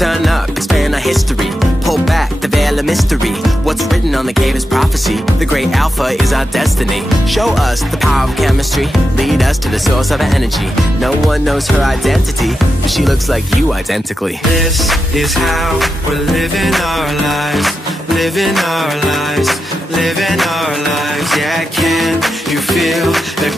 Turn up, expand our history. Pull back the veil of mystery. What's written on the cave is prophecy. The great alpha is our destiny. Show us the power of chemistry. Lead us to the source of our energy. No one knows her identity, but she looks like you identically. This is how we're living our lives, living our lives, living our lives. Yeah, can you feel the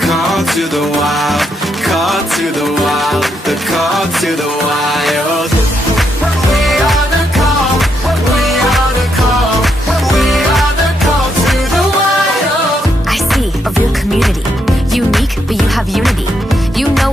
call to the wild, call to the wild, the call to the wild?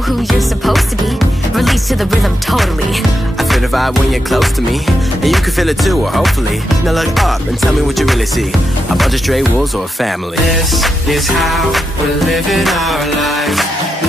Who you're supposed to be. Release to the rhythm totally. I feel the vibe when you're close to me, and you can feel it too, or hopefully. Now look up and tell me what you really see: a bunch of stray wolves or a family. This is how we're living our lives,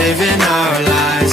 living our lives,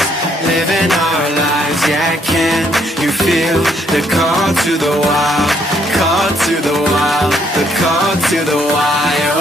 living our lives. Yeah, can you feel the call to the wild, call to the wild, the call to the wild?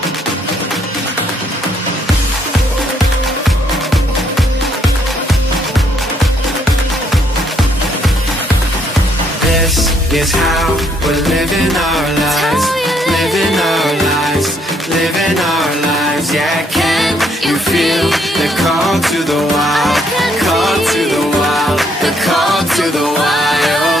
This is how we're living our lives, living our lives, living our lives. Yeah, can you feel the call to the wild, call to the wild, the call to the wild?